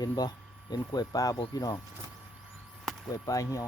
เห็นบ่เห็นกล้วยปลาบ่พี่น้องกล้วยปลาเหี่ยว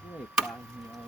กล้วยปลาเหี่ยว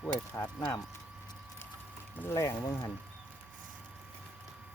กล้วยขาดน้ำ มันแรงบางหัน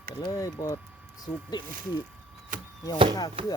ก็เลยบดสุกเต็มที่เหี่ยวข้าเครือ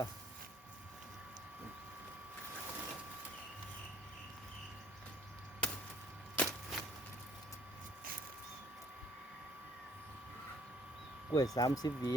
กล้วยสามสิบวี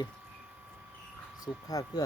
สุกข้าเครือ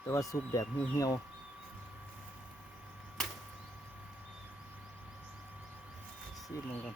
แต่ว่าสุกแบบเหี่ยวซีมันกัน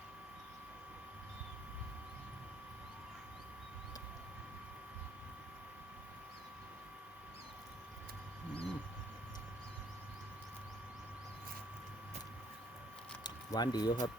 หวานดีอยู่ครับ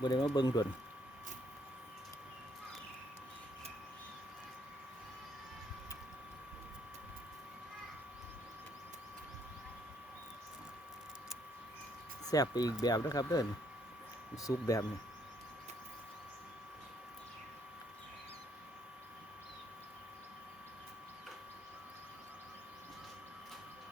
บ่ได้มาเบิ่งดวนแซ่บไปอีกแบบนะครับเด้อนซุปแบบนี้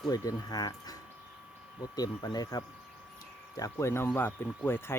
กล้วยเดือนหาบ่เต็มปานใดครับ จากกล้วยน้ำว่าเป็นกล้วยไข่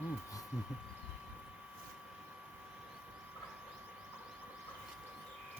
อืม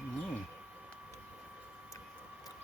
อืม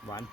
หวาน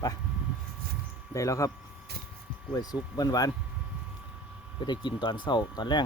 ไปได้แล้วครับกล้วยสุกหวานๆก็จะกินตอนเช้าตอนแรง